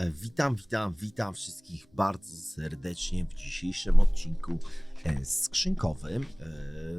E, Witam, witam, witam wszystkich bardzo serdecznie w dzisiejszym odcinku e, skrzynkowym. E,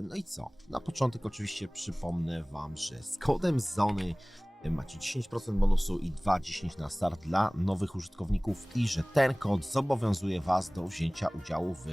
No i co? Na początek oczywiście przypomnę Wam, że z kodem Zony macie 10% bonusu i 2,10 na start dla nowych użytkowników i że ten kod zobowiązuje Was do wzięcia udziału w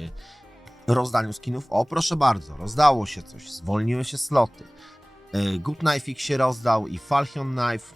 rozdaniu skinów. O, proszę bardzo, rozdało się coś, zwolniły się sloty. Good Knife się rozdał i Falchion Knife.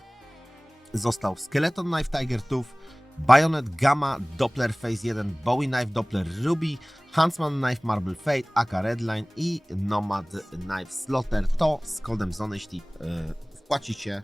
Został Skeleton Knife Tiger Tooth, Bayonet Gamma, Doppler Phase 1, Bowie Knife Doppler Ruby, Huntsman Knife Marble Fate, AK Redline i Nomad Knife Slaughter. To z kodem ZONY, jeśli e, wpłacicie,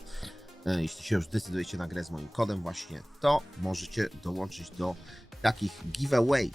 e, jeśli się już decydujecie na grę z moim kodem właśnie, to możecie dołączyć do takich giveaway.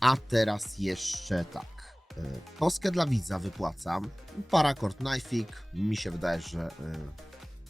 A teraz jeszcze tak. e, Kostkę dla widza wypłacam. Paracord Knifeik. Mi się wydaje, że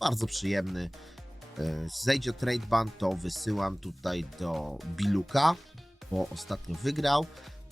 bardzo przyjemny. E, Zejdzie trade ban, to wysyłam tutaj do Biluka, bo ostatnio wygrał.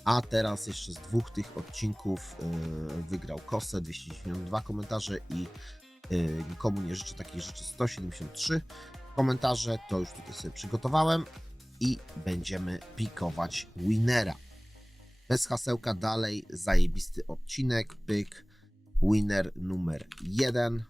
A teraz jeszcze z dwóch tych odcinków e, wygrał Kosę, 292 komentarze i e, nikomu nie życzę takich rzeczy 173 komentarze. To już tutaj sobie przygotowałem i będziemy pikować winera. Bez hasełka dalej, zajebisty odcinek, pyk, winner numer jeden.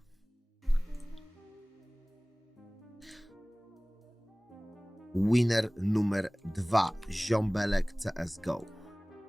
Winner numer dwa, Ziombelek CSGO.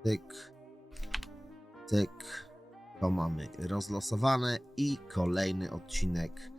Tyk, tyk, to mamy rozlosowane i kolejny odcinek.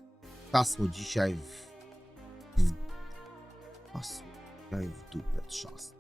Hasło dzisiaj w... w hasło dzisiaj w dupę trzast.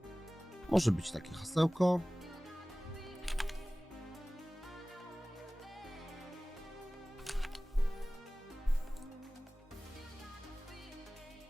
Może być takie hasełko.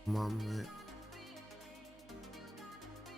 Mamy.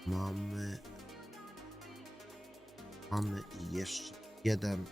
Mamy. Mamy jeszcze jeden.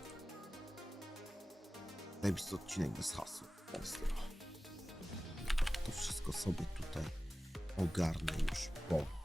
Zajebisty odcinek bez. Ostro. To wszystko sobie tutaj ogarnę już po.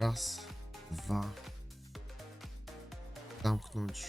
Raz, dwa. Zamknąć.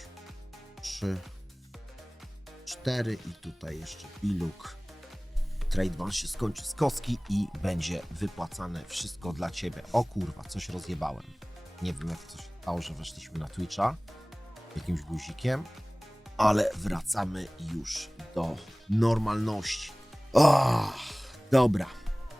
Trzy. Cztery i tutaj jeszcze biluk. Trade ban się skończy z kostki i będzie wypłacane wszystko dla ciebie. O kurwa, coś rozjebałem. Nie wiem jak to się stało, że weszliśmy na Twitcha jakimś guzikiem, ale wracamy już do normalności. O, dobra.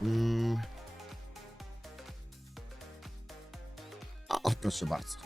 Mm. O, proszę bardzo.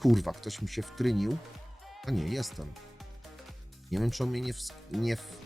Kurwa, ktoś mi się wtrynił. A nie, jestem. Nie wiem, czy on mnie nie, ws- nie w-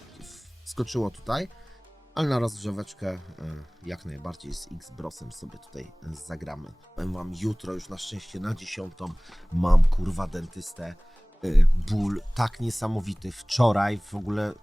wskoczyło tutaj, ale na rozgrzeweczkę e, jak najbardziej z X-Brosem sobie tutaj zagramy. Powiem wam, jutro już na szczęście na dziesiątą mam kurwa dentystę. E, Ból tak niesamowity. Wczoraj w ogóle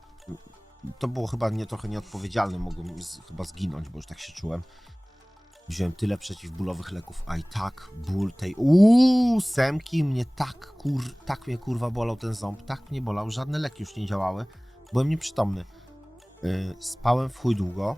to było chyba nie trochę nieodpowiedzialne, mogłem z, chyba zginąć, bo już tak się czułem. Wziąłem tyle przeciwbólowych leków, a i tak ból tej uuu, semki mnie tak kur, tak mnie kurwa bolał ten ząb, tak mnie bolał, żadne leki już nie działały, byłem nieprzytomny. Yy, spałem w chuj długo,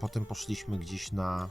potem poszliśmy gdzieś na...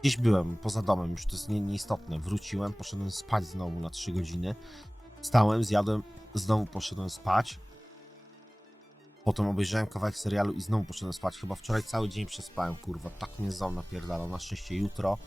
Gdzieś byłem, poza domem, już to jest nie, nieistotne. Wróciłem, poszedłem spać znowu na 3 godziny. Stałem, zjadłem, znowu poszedłem spać. Potem obejrzałem kawałek serialu i znowu poszedłem spać. Chyba wczoraj cały dzień przespałem, kurwa. Tak mnie ząb napierdalał. Na szczęście jutro.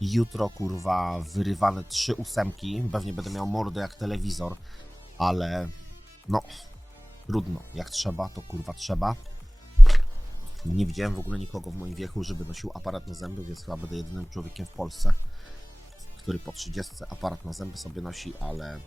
Jutro, kurwa, wyrywane trzy ósemki. Pewnie będę miał mordę jak telewizor, ale no, trudno. Jak trzeba, to kurwa trzeba. Nie widziałem w ogóle nikogo w moim wieku, żeby nosił aparat na zęby, więc chyba będę jedynym człowiekiem w Polsce, który po 30 aparat na zęby sobie nosi, ale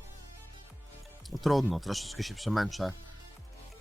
no trudno, troszeczkę się przemęczę.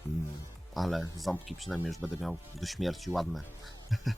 Mm, ale ząbki przynajmniej już będę miał do śmierci ładne.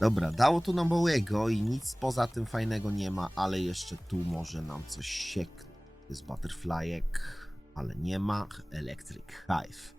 Dobra, dało tu nam Bowiego i nic poza tym fajnego nie ma, ale jeszcze tu może nam coś sieknąć. Jest Butterflyek, ale nie ma. Electric Hive.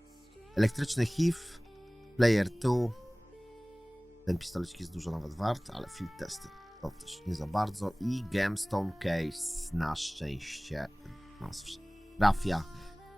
Elektryczny Hive, Player 2. Ten pistolecik jest dużo nawet wart, ale field testy to też nie za bardzo. I Gemstone Case na szczęście nas trafia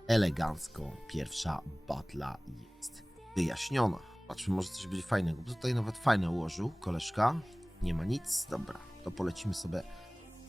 elegancko. Pierwsza batla jest wyjaśniona. Patrzmy, może coś będzie fajnego, bo tutaj nawet fajne ułożył koleżka. Nie ma nic, dobra, to polecimy sobie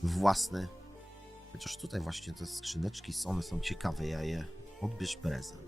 własny. Chociaż tutaj właśnie te skrzyneczki, one są ciekawe, ja je odbierz prezent.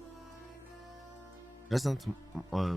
Prezent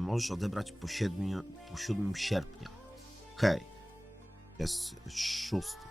możesz odebrać po 7, po 7 sierpnia. Okej. Jest szósty.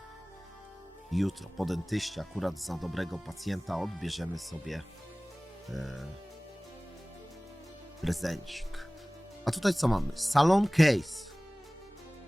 Jutro po dentyście, akurat za dobrego pacjenta, odbierzemy sobie e, prezencik. A tutaj co mamy? Salon Case.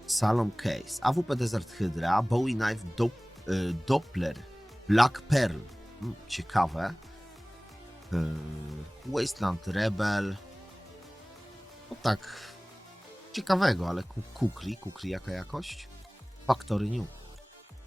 Salon Case. AWP Desert Hydra, Bowie Knife Dop, e, Doppler, Black Pearl. Mm, ciekawe. E, Wasteland Rebel. No tak. Ciekawego, ale ku- kukli. Kukli jaka jakość? Factory New.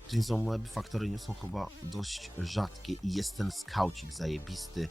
Crimson Web Factory New są chyba dość rzadkie i jest ten skaucik zajebisty.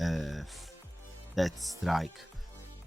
E, Dead Strike.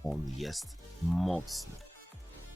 On jest mocny.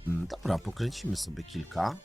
Mm, Dobra, pokręcimy sobie kilka.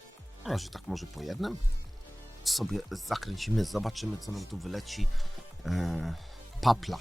Na razie tak może po jednym. Sobie zakręcimy, zobaczymy co nam tu wyleci. E, papla.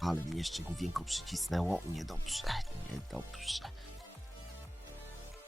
Ale mnie jeszcze główienko przycisnęło. Niedobrze, niedobrze.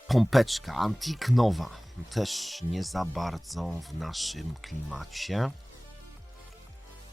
Pompeczka, Antik Nowa. Też nie za bardzo w naszym klimacie.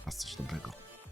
A coś dobrego.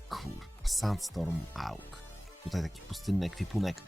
Kurwa, Sandstorm Auk. Tutaj taki pustynny ekwipunek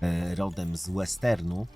e, rodem z westernu.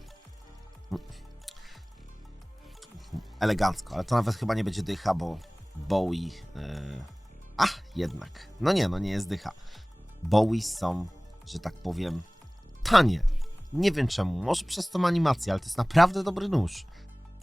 Elegancko, ale to nawet chyba nie będzie dycha, bo Bowie. E... A, jednak. No nie, no nie jest dycha. Bowie są, że tak powiem, tanie. Nie wiem czemu, może przez tą animację, ale to jest naprawdę dobry nóż.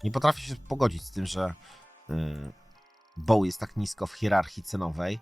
Nie potrafię się pogodzić z tym, że yy, Bowie jest tak nisko w hierarchii cenowej,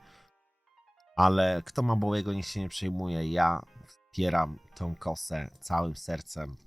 ale kto ma Bowiego, niech się nie przejmuje. Ja wspieram tą kosę całym sercem.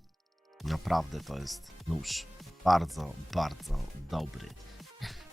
Naprawdę to jest nóż bardzo, bardzo dobry.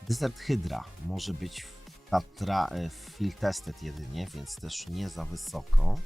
Desert Hydra może być w, tatra, w e, field tested jedynie, więc też nie za wysoko.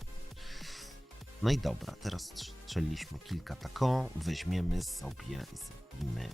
No i dobra, teraz strzeliliśmy kilka tako, weźmiemy sobie, zrobimy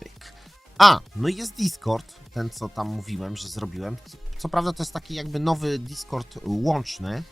pyk. A, no i jest Discord, ten co tam mówiłem, że zrobiłem. Co, co prawda to jest taki jakby nowy Discord łączny.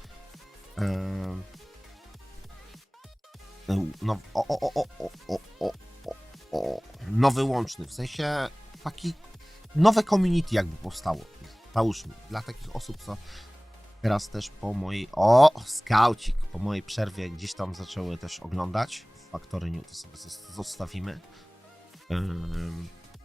Yy... No, o, o, o, o, o, o, nowy łączny, w sensie taki nowe community jakby powstało. Załóżmy, dla takich osób, co teraz też po mojej, o, skaucik, po mojej przerwie gdzieś tam zaczęły też oglądać Factory New, to sobie zos- zostawimy.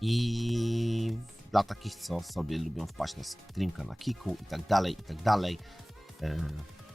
I dla takich, co sobie lubią wpaść na streamka na Kiku i tak dalej, i tak dalej.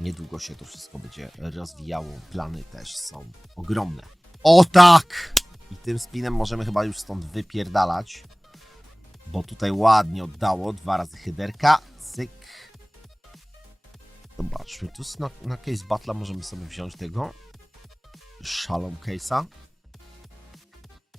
Niedługo się to wszystko będzie rozwijało. Plany też są ogromne. O tak! I tym spinem możemy chyba już stąd wypierdalać. Bo tutaj ładnie oddało. Dwa razy hyderka. Cyk. Zobaczmy. Tu na, na case battle możemy sobie wziąć tego. Shalom case'a.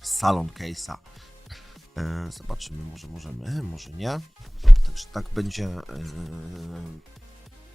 Salon case'a. E, zobaczymy. Może możemy, może nie. Także tak będzie. E,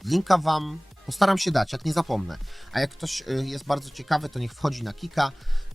linka wam postaram się dać, jak nie zapomnę. A jak ktoś e, jest bardzo ciekawy, to niech wchodzi na Kika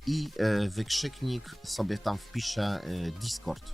i e, wykrzyknik sobie tam wpisze e, Discord.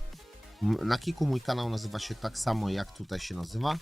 Na Kiku mój kanał nazywa się tak samo, jak tutaj się nazywa. E,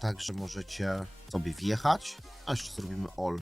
Także możecie sobie wjechać. A jeszcze zrobimy all.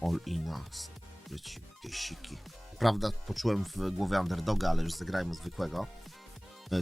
All inas. Lecimy piesiki. Prawda, poczułem w głowie underdoga, ale już zagrajmy zwykłego.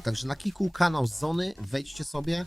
Także na Kiku kanał z Zony, wejdźcie sobie.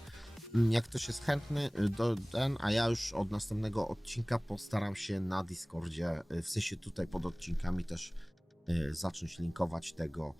Mm, Jak ktoś jest chętny, y, do ten, a ja już od następnego odcinka postaram się na Discordzie, y, w sensie tutaj pod odcinkami też y, zacząć linkować tego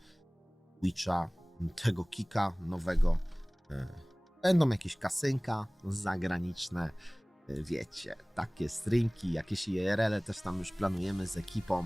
Twitcha, m, tego Kika nowego. Będą jakieś kasynka zagraniczne, wiecie, takie streamki, jakieś IRL też tam już planujemy z ekipą.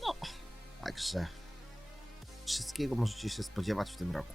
No, także wszystkiego możecie się spodziewać w tym roku.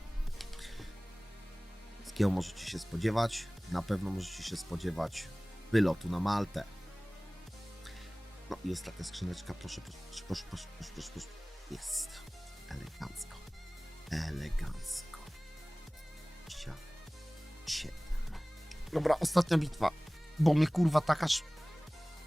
Wszystkiego możecie się spodziewać. Na pewno możecie się spodziewać wylotu na Maltę. No i taka skrzyneczka. Proszę, proszę, proszę, proszę, proszę, proszę, proszę. Jest. Elegancko. Elegancko. Sia. Sie. Dobra, ostatnia bitwa. Bo mnie kurwa takaż...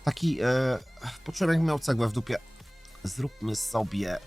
Taki... E, poczułem jak miał cegłę w dupie. Zróbmy sobie...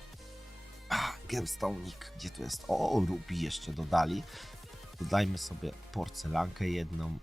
Gemstonik. Gdzie tu jest? O, Ruby jeszcze dodali. Dodajmy sobie porcelankę jedną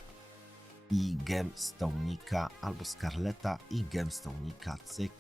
i gemstonika albo skarleta i gemstonika, cyk,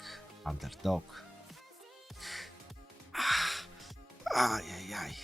underdog. Ah, Ajajaj.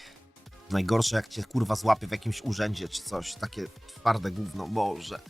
Najgorsze jak cię kurwa złapie w jakimś urzędzie czy coś, takie twarde gówno, Boże.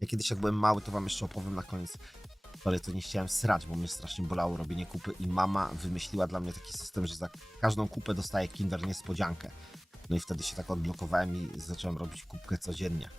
Ja kiedyś jak byłem mały, to wam jeszcze opowiem na koniec. Ale to nie chciałem srać, bo mnie strasznie bolało robienie kupy i mama wymyśliła dla mnie taki system, że za każdą kupę dostaję Kinder niespodziankę. No i wtedy się tak odblokowałem i zacząłem robić kubkę codziennie.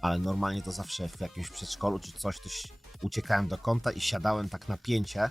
Ale normalnie to zawsze w jakimś przedszkolu czy coś, to uciekałem do kąta i siadałem tak na pięcie,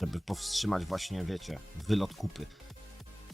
żeby powstrzymać właśnie, wiecie, wylot kupy.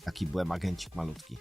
Taki byłem agencik malutki.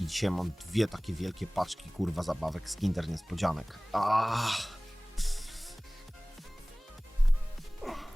I dzisiaj mam dwie takie wielkie paczki, kurwa, zabawek z Kinder Niespodzianek. Ah.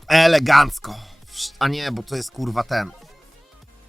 Elegancko. A nie, bo to jest kurwa ten.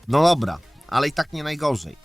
No dobra, ale i tak nie najgorzej.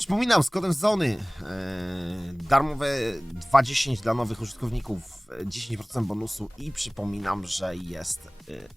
Przypominam, z kodem Zony darmowe 2.10 dla nowych użytkowników, e, 10% bonusu i przypominam, że jest yy,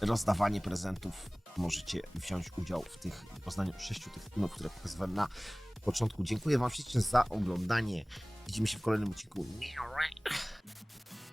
rozdawanie prezentów. Możecie wziąć udział w tych poznaniu sześciu tych filmów, które pokazywałem na początku. Dziękuję Wam ślicznie za oglądanie. Widzimy się w kolejnym odcinku.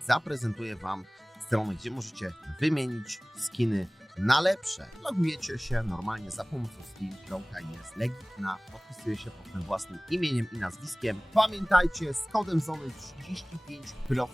Zaprezentuję Wam stronę, gdzie możecie wymienić skiny na lepsze. Logujecie się normalnie za pomocą Steam, droga jest legitna, podpisuje się pod tym własnym imieniem i nazwiskiem. Pamiętajcie, z kodem ZONY 35%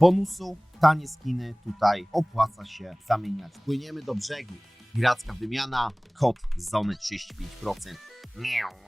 bonusu, tanie skiny tutaj opłaca się zamieniać. Płyniemy do brzegu. Piracka wymiana, kod ZONY 35%. Miau.